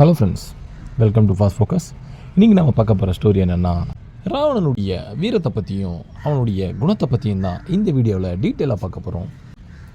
Hello friends welcome to Fast Focus இன்றைக்கி நம்ம பார்க்க போகிற ஸ்டோரி என்னென்னா ராவணனுடைய வீரத்தை பற்றியும் அவனுடைய குணத்தை பற்றியும் தான் இந்த வீடியோவில் டீட்டெயிலாக பார்க்க போகிறோம்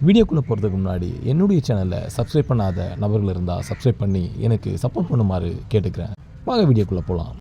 வீடியோக்குள்ளே போகிறதுக்கு முன்னாடி என்னுடைய சேனலை சப்ஸ்கிரைப் பண்ணாத நபர்கள் இருந்தால் சப்ஸ்கிரைப் பண்ணி எனக்கு சப்போர்ட் பண்ணுமாறு கேட்டுக்கிறேன். வாங்க வீடியோக்குள்ளே போகலாம்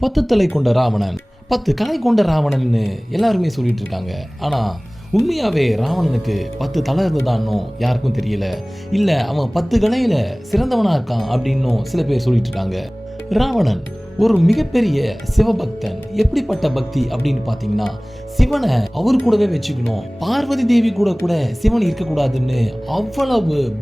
பத்து தலை கொண்ட ராவணன் பத்து கலை கொண்ட ராவணன்னு எல்லாருமே சொல்லிகிட்டு இருக்காங்க. ஆனால் உண்மையாகவே ராவணனுக்கு பத்து தலை இருந்ததான்னோ யாருக்கும் தெரியல. இல்லை அவன் பத்து கலையில் சிறந்தவனாக இருக்கான் அப்படின்னும் சில பேர் சொல்லிட்டு இருக்காங்க. ராவணன் ஒரு மிகப்பெரிய சிவபக்தன். எப்படிப்பட்ட பக்தி அப்படின்னு பார்த்தீங்கன்னா சிவனை அவர் கூடவே வச்சுக்கணும். பார்வதி தேவி கூட கூட சிவன் இருக்கக்கூடாதுன்னு அவ்வளவு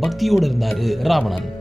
பக்தியோடு இருந்தாரு ராவணன்.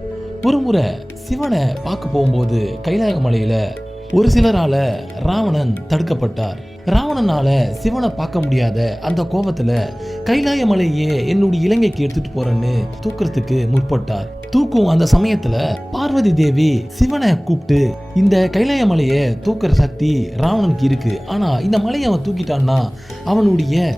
ஒரு முறை சிவனை பார்க்க போகும்போது கைலாய மலையில ஒரு சிலரால ராவணன் தடுக்கப்பட்டார். ராவணனால சிவனை பார்க்க முடியாத அந்த கோபத்துல கைலாய மலையே என்னுடைய இலங்கைக்கு எடுத்துட்டு போறேன்னு தூக்கிறதுக்கு முற்பட்டார். தூக்கும் அந்த சமயத்துல பார்வதி தேவி சிவனை கூப்பிட்டு இந்த கைலாய மலையை தூக்குற சக்தி ராவணனுக்கு இருக்கு. ஆனா இந்த மலையை அவன் தூக்கிட்டான்னா அவனுடைய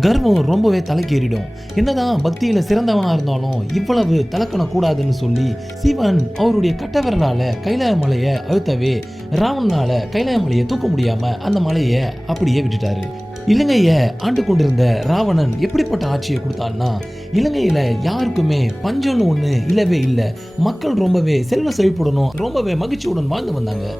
கர்வம் ரொம்பவே தலைக்கேறிடும் என்னதான் பக்தியில சிறந்தவனா இருந்தாலும் இவ்வளவு தலக்கணம் கூடாதுன்னு சொல்லி சிவன் அவருடைய கட்டவிரலால கைலாய மலையை அழுத்தவே ராவணனால கைலாய மலையை தூக்க முடியாம அந்த மலையை அப்படியே விட்டுட்டாரு. இலங்கையை ஆண்டு கொண்டிருந்த ராவணன் எப்படிப்பட்ட ஆட்சியை கொடுத்தான்னா இலங்கையில யாருக்குமே பஞ்சம்னு ஒண்ணு இல்லவே இல்லை. மக்கள் ரொம்பவே செல்வ செழிப்புடனும் ரொம்பவே மகிழ்ச்சியுடன் வாழ்ந்து வந்தாங்க.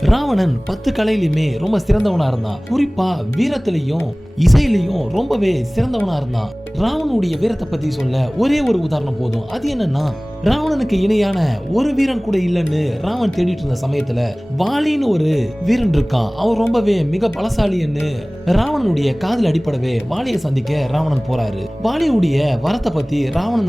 ராவணன் பத்து கலையிலுமே ரொம்ப சிறந்தவனா இருந்தான். குறிப்பா வீரத்திலையும் இசையிலையும் ரொம்பவே சிறந்தவனா இருந்தான். ராவனுடைய வீரத்தை பத்தி சொல்ல ஒரே ஒரு உதாரணம் போதும். அது என்னன்னா ராவணனுக்கு இணையான ஒரு வீரன் கூட இல்லைன்னு ராவன் தேடிட்டு இருந்த சமயத்துல வாலின்னு ஒரு வீரன் இருக்கான். அவன் ரொம்பவே மிக பலசாலின்னு ராவணனுடைய காதல் அடிப்படவே வாலியை சந்திக்க ராவணன் போறாரு. வாலியுடைய வரத்தை பத்தி ராவணன்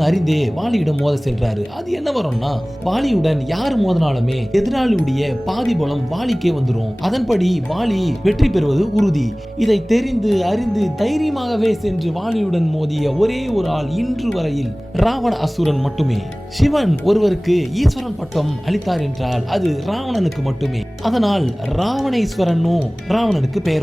அறிந்தே வாலியிடம் மோத செல்றாரு. அது என்ன வரும்னா வாலியுடன் யார் மோதினாலுமே எதிராளியுடைய பாதி பலம் வாலிக்கே வந்துரும். அதன்படி வாலி வெற்றி பெறுவது உறுதி. இதை தெரிந்து அறிந்து தைரியமாகவே சென்று வாலியுடன் மோதிய ஒரே ஒரு ஆள் இன்று வரையில் ராவண அசுரன் மட்டுமே. சிவன் ஒருவருக்கு ஈஸ்வரன் பட்டம் அளித்தார் என்றால் அது ராவணனுக்கு மட்டுமே. அதனால் ராவணேஸ்வரனும் ராவணனுக்கு பெயர்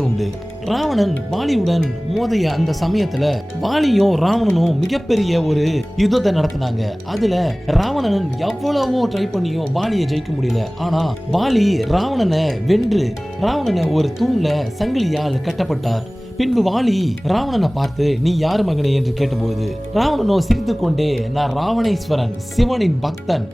உண்டு. ராவணன் வாலியுடன் மோதைய அந்த சமயத்துல வாலியும் ராவணனும் மிகப்பெரிய ஒரு யுத்தத்தை நடத்தினாங்க. அதுல ராவணன் எவ்வளவோ ட்ரை பண்ணியும் வாலியை ஜெயிக்க முடியல. ஆனா வாலி ராவணனை வென்று ராவணனை ஒரு தூண்ல சங்கிலியால் கட்டப்பட்டார். பின்பு வாலி ராவணனை பார்த்து நீ யார் மகனே? என்று கேட்டபோது ராவணனோ சிரித்து கொண்டே நான் ராவணேஸ்வரன் சிவனின் பக்தன்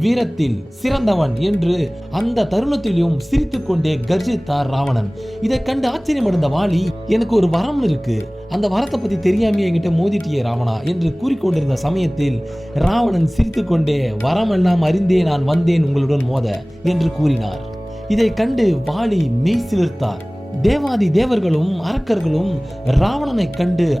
வீரத்தில் சிறந்தவன் என்று அந்த தருணத்திலும் சிரித்து கொண்டே கர்ஜித்தார் ராவணன். இதை கண்டு ஆச்சரியமடைந்த வாலி எனக்கு ஒரு வரம் இருக்கு. அந்த வரத்தை பத்தி தெரியாம என்கிட்ட மோதிட்டியே ராவணா என்று கூறிக்கொண்டிருந்த சமயத்தில் ராவணன் சிரித்து கொண்டே வரமெல்லாம் அறிந்தே நான் வந்தேன் உங்களுடன் மோத என்று கூறினார். இதை கண்டு வாலி மெய் சிலிர்த்தார். தேவாதி தேவர்களும் அரக்கர்களும் ராவணனை கண்டு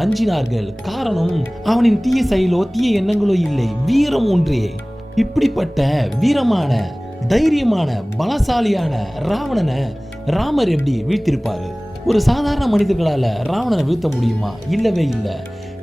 அஞ்சினார்கள். காரணம் அவனின் தீய செயலோ தீய எண்ணங்களோ இல்லை. வீரம் ஒன்றே. இப்படிப்பட்ட வீரமான தைரியமான பலசாலியான ராவணனை ராமர் எப்படி வீழ்த்திருப்பாரு ஒரு சாதாரண மனிதர்களால ராவணனை வீழ்த்த முடியுமா? இல்லவே இல்லை.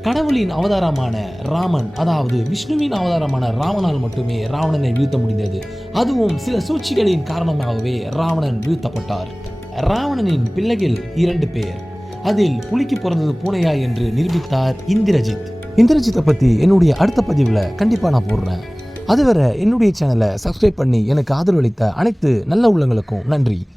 கடவுளின் அவதாரமான ராமன் அதாவது விஷ்ணுவின் அவதாரமான ராவணால் மட்டுமே ராவணனை வீழ்த்த முடிந்தது. அதுவும் சில சூழ்ச்சிகளின் காரணமாகவே ராவணன் வீழ்த்தப்பட்டார். ராவணனின் பிள்ளைகள் இரண்டு பேர். அதில் புலிக்கு பிறந்தது பூனையா என்று நிரூபித்தார் இந்திரஜித். இந்திரஜித்தை பத்தி என்னுடைய அடுத்த பதிவில் கண்டிப்பாக நான் போடுறேன். அதுவரை என்னுடைய சேனலை சப்ஸ்கிரைப் பண்ணி எனக்கு ஆதரவளித்த அனைத்து நல்ல உள்ளங்களுக்கும் நன்றி.